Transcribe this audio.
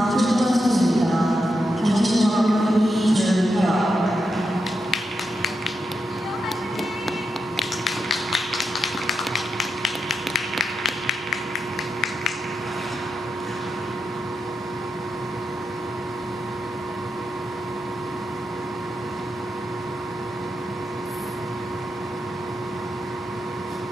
아,